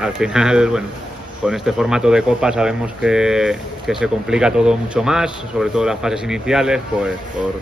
Al final, bueno, con este formato de copa sabemos que, que se complica todo mucho más, sobre todo las fases iniciales, pues por,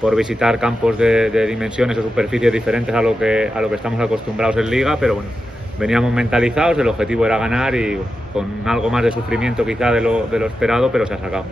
por visitar campos de, de, dimensiones o superficies diferentes a lo, que, a lo que estamos acostumbrados en liga, pero bueno, veníamos mentalizados, el objetivo era ganar y con algo más de sufrimiento quizá de lo, de lo esperado, pero se ha sacado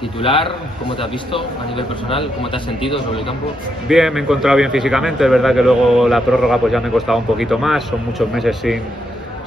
titular, ¿cómo te has visto a nivel personal? ¿Cómo te has sentido sobre el campo? Bien, me he encontrado bien físicamente, es verdad que luego la prórroga pues ya me costaba un poquito más, son muchos meses sin,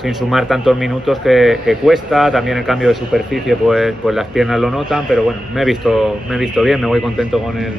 sin sumar tantos minutos que, que, cuesta, también el cambio de superficie pues, pues las piernas lo notan, pero bueno, me he visto, me he visto bien, me voy contento con el,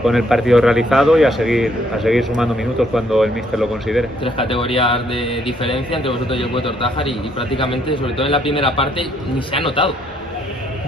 con el partido realizado y a seguir, a seguir sumando minutos cuando el míster lo considere. Tres categorías de diferencia entre vosotros y el Cueto Ortájar y, y prácticamente, sobre todo en la primera parte, ni se ha notado.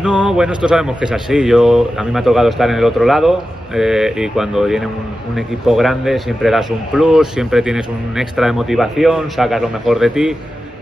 No, bueno, esto sabemos que es así. Yo, a mí me ha tocado estar en el otro lado eh, y cuando viene un, un, equipo grande siempre das un plus, siempre tienes un extra de motivación, sacas lo mejor de ti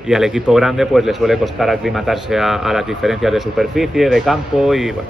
y al equipo grande pues le suele costar aclimatarse a, las diferencias de superficie, de campo y bueno,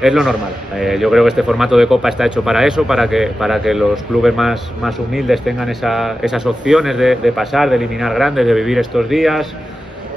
es lo normal. Eh, yo creo que este formato de copa está hecho para eso, para que, para que los clubes más, más humildes tengan esa, esas opciones de pasar, de eliminar grandes, de vivir estos días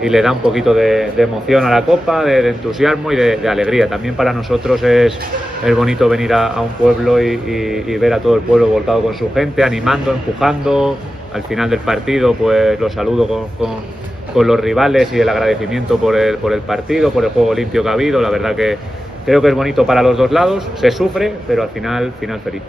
y le da un poquito de, emoción a la copa, de, entusiasmo y de, alegría. También para nosotros es, es bonito venir a, un pueblo y, ver a todo el pueblo volcado con su gente, animando, empujando. Al final del partido, pues los saludo con, los rivales y el agradecimiento por el partido, por el juego limpio que ha habido. La verdad que creo que es bonito para los dos lados, se sufre, pero al final, final feliz.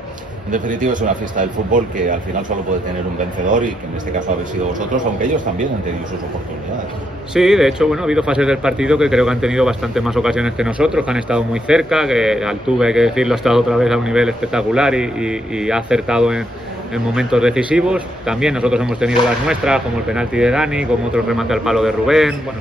En definitiva es una fiesta del fútbol que al final solo puede tener un vencedor y que en este caso habéis sido vosotros, aunque ellos también han tenido sus oportunidades. Sí, de hecho, bueno, ha habido fases del partido que creo que han tenido bastante más ocasiones que nosotros, que han estado muy cerca, que Altuve, hay que decirlo, ha estado otra vez a un nivel espectacular y, y, ha acertado en, en, momentos decisivos. También nosotros hemos tenido las nuestras, como el penalti de Dani, como otro remate al palo de Rubén. Bueno,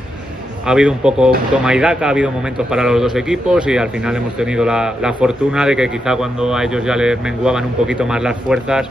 ha habido un poco un toma y daca, ha habido momentos para los dos equipos y al final hemos tenido la, la, fortuna de que quizá cuando a ellos ya les menguaban un poquito más las fuerzas,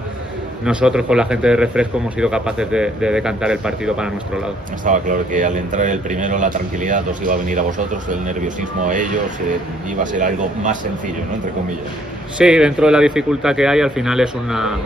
nosotros con la gente de refresco hemos sido capaces de, de, decantar el partido para nuestro lado. Estaba claro que al entrar el primero la tranquilidad os iba a venir a vosotros, el nerviosismo a ellos, eh, iba a ser algo más sencillo, ¿no? entre comillas. Sí, dentro de la dificultad que hay, al final es una,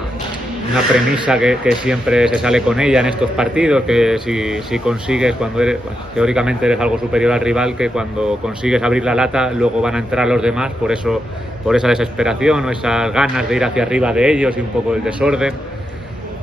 una premisa que, que, siempre se sale con ella en estos partidos, que si, si consigues, cuando eres, bueno, teóricamente eres algo superior al rival, que cuando consigues abrir la lata, luego van a entrar los demás, por eso, por esa desesperación o esas ganas de ir hacia arriba de ellos y un poco el desorden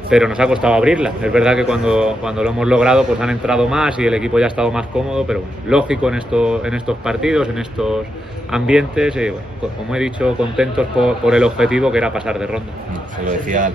pero nos ha costado abrirla. Es verdad que cuando, cuando lo hemos logrado pues han entrado más y el equipo ya ha estado más cómodo, pero bueno, lógico en, esto, en estos partidos, en estos ambientes y bueno, pues como he dicho, contentos por, por, el objetivo que era pasar de ronda. Se lo decía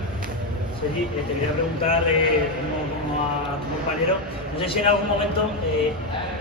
Sergi, te quería preguntar eh, como, a tu compañero, no sé si en algún momento, eh,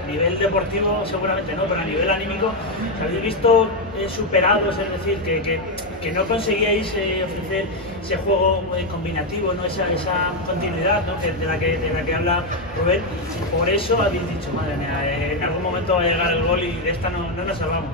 nivel deportivo seguramente no, pero a nivel anímico, habéis visto eh, superados, es decir, que, que, no conseguíais eh, ofrecer ese juego eh, combinativo, ¿no? esa, esa continuidad ¿no? de, la que, de la que habla Rubén, por eso habéis dicho, madre mía, eh, en algún momento va a llegar el gol y de esta no, no nos salvamos.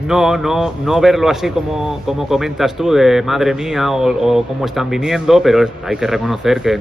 No, no, no verlo así como, como comentas tú, de madre mía o, o cómo están viniendo, pero hay que reconocer que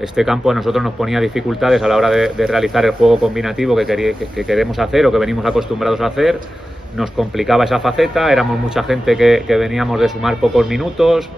este campo a nosotros nos ponía dificultades a la hora de, realizar el juego combinativo que, queremos hacer o que venimos acostumbrados a hacer. Nos complicaba esa faceta, éramos mucha gente que, que veníamos de sumar pocos minutos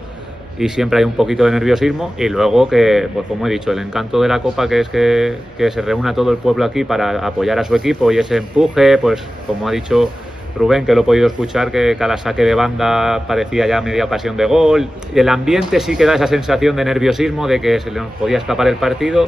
y siempre hay un poquito de nerviosismo y luego que, pues como he dicho, el encanto de la Copa que es que, que se reúna todo el pueblo aquí para apoyar a su equipo y ese empuje, pues como ha dicho Rubén, que lo he podido escuchar, que cada saque de banda parecía ya media ocasión de gol. El ambiente sí que da esa sensación de nerviosismo, de que se nos podía escapar el partido.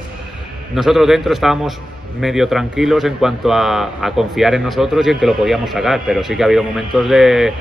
Nosotros dentro estábamos medio tranquilos en cuanto a, a confiar en nosotros y en que lo podíamos sacar, pero sí que ha habido momentos de,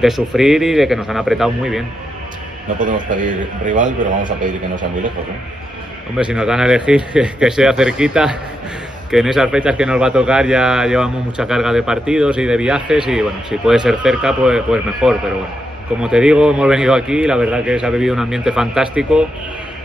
de sufrir y de que nos han apretado muy bien. No podemos pedir rival, pero vamos a pedir que no sea muy lejos, ¿no? Hombre, si nos dan a elegir que, que sea cerquita, que en esas fechas que nos va a tocar ya llevamos mucha carga de partidos y de viajes y bueno, si puede ser cerca pues, pues mejor, pero bueno, como te digo, hemos venido aquí, la verdad que se ha vivido un ambiente fantástico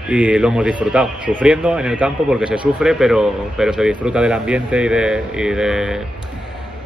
y lo hemos disfrutado, sufriendo en el campo porque se sufre, pero, pero se disfruta del ambiente y de, y de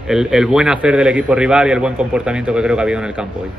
el, el, buen hacer del equipo rival y el buen comportamiento que creo que ha habido en el campo hoy.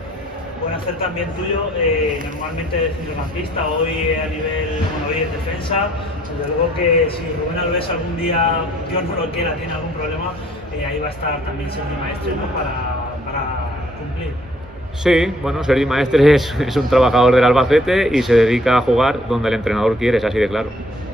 Buen hacer también tuyo, eh, normalmente de centrocampista, hoy a nivel, bueno, hoy es defensa, desde luego que si Rubén Alves algún día, Dios no lo quiera, tiene algún problema, eh, ahí va a estar también Sergi Maestre ¿no? para cumplir. Sí, bueno, Sergi Maestre es, es, un trabajador del Albacete y se dedica a jugar donde el entrenador quiere, es así de claro.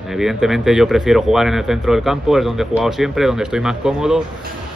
Evidentemente yo prefiero jugar en el centro del campo, es donde he jugado siempre, donde estoy más cómodo.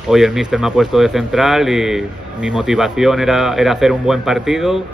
Hoy el míster me ha puesto de central y mi motivación era, hacer un buen partido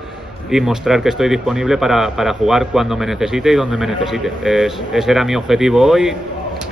y mostrar que estoy disponible para, jugar cuando me necesite y donde me necesite. Es, ese era mi objetivo hoy.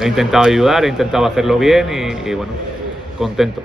He intentado ayudar, he intentado hacerlo bien y bueno, contento.